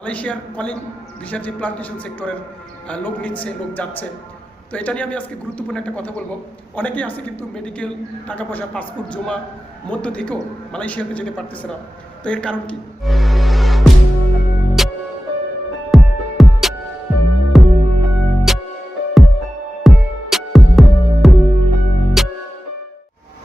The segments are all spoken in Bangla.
মালয়েশিয়ার কলিং ভিসার যে প্লান্টেশন সেক্টরের লোক নিচ্ছে, লোক যাচ্ছে। তো এটা নিয়ে আমি আজকে গুরুত্বপূর্ণ একটা কথা বলব। অনেকেই আছে কিন্তু মেডিকেল টাকা পয়সা পাসপোর্ট জমা, মধ্য থেকেও মালয়েশিয়াতে যেতে পারতেছে না। তো এর কারণ কি?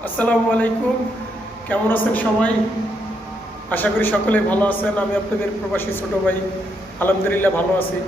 আসসালামু আলাইকুম। কেমন আছেন সবাই? আশা করি সকলে ভালো আছেন। আমি আপনাদের প্রবাসী ছোট ভাই, আলহামদুলিল্লাহ ভালো আছি।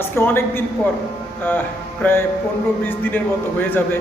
আজকে অনেক দিন পর প্রায় পনেরো বিশ দিনের মতো হয়ে যাবে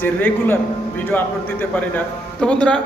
যে রেগুলার ভিডিও আপলোড দিতে পারি না। তো বন্ধুরা,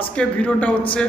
আজকের ভিডিওটা হচ্ছে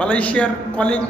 মালয়েশিয়ার কলিং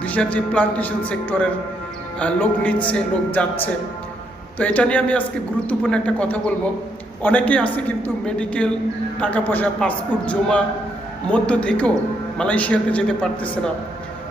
ভিসার যে প্লান্টেশন সেক্টরের লোক নিচ্ছে, লোক যাচ্ছে। তো এটা নিয়ে আমি আজকে গুরুত্বপূর্ণ একটা কথা বলব। অনেকেই আছে কিন্তু মেডিকেল টাকা পয়সা পাসপোর্ট জমা, মধ্য থেকেও মালয়েশিয়াতে যেতে পারতেছে না।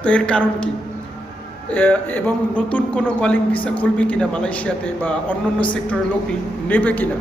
তো এর কারণ কি? এবং নতুন কোনো কলিং ভিসা খুলবে কিনা মালয়েশিয়াতে বা অন্যান্য সেক্টরের লোক নেবে কিনা?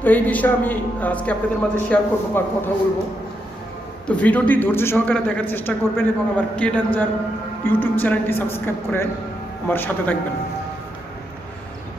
তো এই বিষয়ে আমি আজকে আপনাদের মাঝে শেয়ার করব বা কথা বলব। তো ভিডিওটি ধৈর্য সহকারে দেখার চেষ্টা করবেন এবং আমার কে ডেঞ্জার ইউটিউব চ্যানেলটি সাবস্ক্রাইব করে আমার সাথে থাকবেন।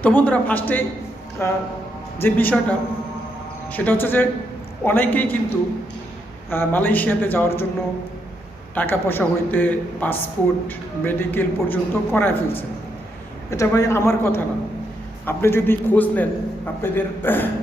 তো বন্ধুরা ফার্স্টেই যে বিষয়টা, সেটা হচ্ছে যে অনেকেই কিন্তু মালয়েশিয়াতে যাওয়ার জন্য টাকা পয়সা হইতে পাসপোর্ট, মেডিকেল পর্যন্ত করায় ফেলছে এটা ভাই আমার কথা না। আপনি যদি খোঁজ নেন, আপনাদের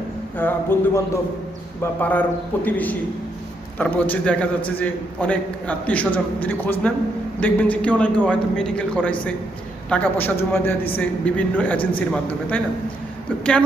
বন্ধু বান্ধব বা পাড়ার প্রতিবেশী, তারপর হচ্ছে দেখা যাচ্ছে যে অনেক আত্মীয় স্বজন যদি খোঁজ নেন, দেখবেন যে কেউ না কেউ হয়তো মেডিকেল করাইছে টাকা পয়সা জমা দেওয়া দিছে বিভিন্ন এজেন্সির মাধ্যমে, তাই না? তো কেন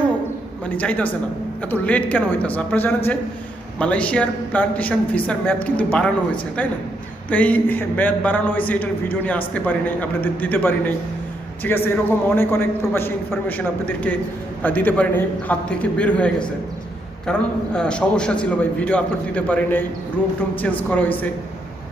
মানে যাইতেছে না? এত লেট কেন হইতেছে? আপনারা জানেন যে মালয়েশিয়ার প্লান্টেশন ভিসার ম্যাথ কিন্তু বাড়ানো হয়েছে, তাই না? তো এই ম্যাথ বাড়ানো হয়েছে, এটার ভিডিও নিয়ে আসতে পারি নাই, আপনাদের দিতে পারি নাই। ঠিক আছে, এরকম অনেক অনেক প্রবাসী ইনফরমেশন আপনাদেরকে দিতে পারি নাই, হাত থেকে বের হয়ে গেছে। কারণ সমস্যা ছিল ভাই ভিডিও আপলোড দিতে পারি নাই রুম টুম চেঞ্জ করা হয়েছে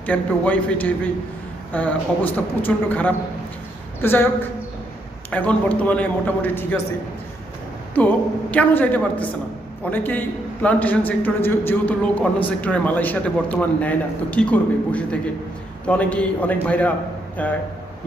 ক্যাম্পে ওয়াইফাই টিভি অবস্থা প্রচণ্ড খারাপ। তো যাই হোক, এখন বর্তমানে মোটামুটি ঠিক আছে। তো কেন যাইতে পারতেছে না? অনেকেই প্লান্টেশন সেক্টরে যেহেতু লোক অন্য সেক্টরে মালয়েশিয়াতে বর্তমান নেয় না, তো কি করবে বসে থেকে? তো অনেকেই, অনেক ভাইরা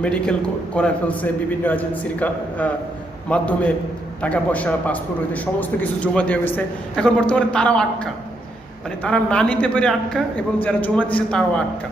মেডিকেল করা ফেলছে, বিভিন্ন এজেন্সির মাধ্যমে টাকা পয়সা পাসপোর্ট হইতে সমস্ত কিছু জমা দেওয়া হয়েছে। এখন বর্তমানে তারাও আটকা। মানে তারা না নিতে পেরে আটকা এবং যারা জমা দিয়েছে তারাও আটকা।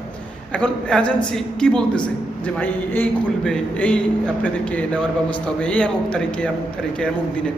এখন এজেন্সি কি বলতেছে? যে ভাই, এই খুলবে, এই আপনাদেরকে নেওয়ার ব্যবস্থা হবে, এই এমক তারিখে এমক তারিখে এমক দিনে।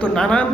তো নানান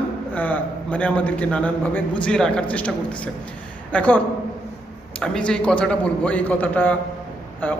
মানে আমাদেরকে নানানভাবে বুঝিয়ে রাখার চেষ্টা করতেছে। এখন আমি যে কথাটা বলব, এই কথাটা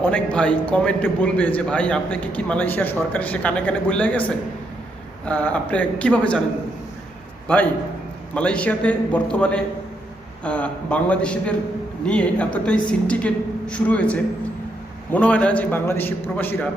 অনেক ভাই কমেন্টে বলবে যে, ভাই আপনাকে কি মালয়েশিয়ার সরকার এসে কানে কানে বললে গেছে? আপনি কীভাবে জানেন? ভাই, মালয়েশিয়াতে বর্তমানে বাংলাদেশিদের নিয়ে এতটাই সিন্ডিকেট শুরু হয়েছে, মনে হয় না যে বাংলাদেশি প্রবাসীরা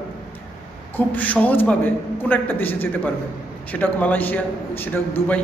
খুব সহজভাবে কোনো একটা দেশে যেতে পারবে। সেটা হোক মালয়েশিয়া, সেটা হোক দুবাই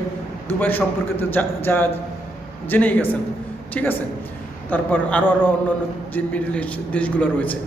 দুবাই সম্পর্কে তো যা যা জেনেই গেছেন, ঠিক আছে? তারপর আরও আরও অন্যান্য যে মিডল ইস্ট দেশগুলো রয়েছে।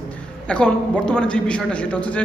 এখন বর্তমানে যে বিষয়টা, সেটা হচ্ছে যে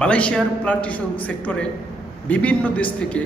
মালয়েশিয়ার প্লান্টেশন সেক্টরে বিভিন্ন দেশ থেকে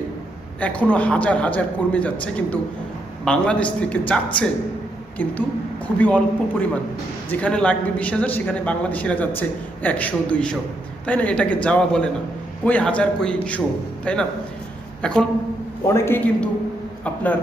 এখনও হাজার হাজার কর্মী যাচ্ছে, কিন্তু বাংলাদেশ থেকে যাচ্ছে কিন্তু খুবই অল্প পরিমাণ। যেখানে লাগবে বিশ হাজার, সেখানে বাংলাদেশিরা যাচ্ছে একশো, দুইশো। তাই না? এটাকে যাওয়া বলে না। কই হাজার, কই শো তাই না? এখন অনেকেই কিন্তু আপনার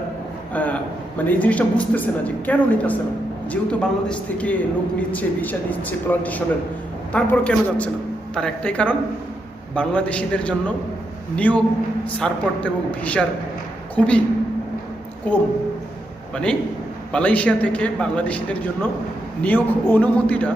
মানে এই জিনিসটা বুঝতেছে না যে কেন নিতেছে না? যেহেতু বাংলাদেশ থেকে লোক নিচ্ছে, ভিসা দিচ্ছে প্লান্টেশনের তারপর কেন যাচ্ছে না? তার একটাই কারণ, বাংলাদেশিদের জন্য নিয়োগ ছাড়পত্র এবং ভিসার খুবই কম। মানে মালয়েশিয়া থেকে বাংলাদেশিদের জন্য নিয়োগ অনুমতিটা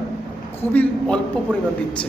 খুবই অল্প পরিমাণ দিচ্ছে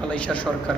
মালয়েশিয়ার সরকার।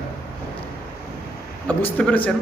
বুঝতে পেরেছেন,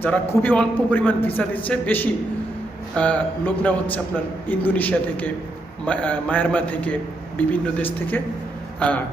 যারা খুবই অল্প পরিমাণ ভিসা দিচ্ছে, বেশি লোক নেওয়া হচ্ছে আপনার ইন্দোনেশিয়া থেকে, মা- মায়ানমার থেকে, বিভিন্ন দেশ থেকে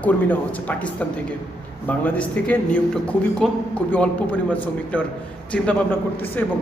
কর্মী নেওয়া হচ্ছে পাকিস্তান থেকে। বাংলাদেশ থেকে নিয়োগটা খুবই কম, খুবই অল্প পরিমাণ শ্রমিক নেওয়ার চিন্তা ভাবনা করতেছে এবং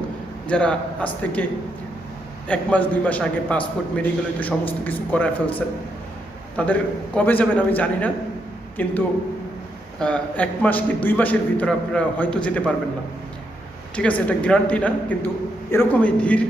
যারা আজ থেকে এক মাস, দুই মাস আগে পাসপোর্ট মেডিকেল হইতে সমস্ত কিছু করায় ফেলছেন। তাদের কবে যাবেন আমি জানি না, কিন্তু এক মাস কি দুই মাসের ভিতরে আপনারা হয়তো যেতে পারবেন না। ঠিক আছে, এটা গ্যারান্টি না, কিন্তু এরকমই ধীর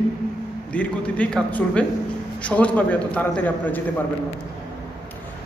ধীর গতিতেই কাজ চলবে। সহজভাবে এত তাড়াতাড়ি আপনারা যেতে পারবেন না,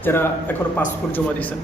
যারা এখনও পাসপোর্ট জমা দিয়েছেন।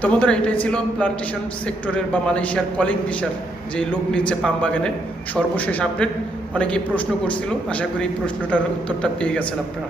তো বন্ধুরা, এটাই ছিল প্লান্টেশন সেক্টরের বা মালয়েশিয়ার কলিং ভিসার যে লোক নিচ্ছে পাম বাগানে। সর্বশেষ আপডেট অনেকেই প্রশ্ন করছিল, আশা করি এই প্রশ্নটার উত্তরটা পেয়ে গেছেন আপনারা।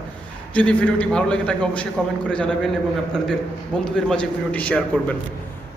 যদি ভিডিওটি ভালো লাগে তাকে অবশ্যই কমেন্ট করে জানাবেন এবং আপনাদের বন্ধুদের মাঝে ভিডিওটি শেয়ার করবেন।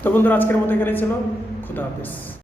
তো বন্ধুরা, আজকের মতো এখানে ছিল। খুদা হাফিজ।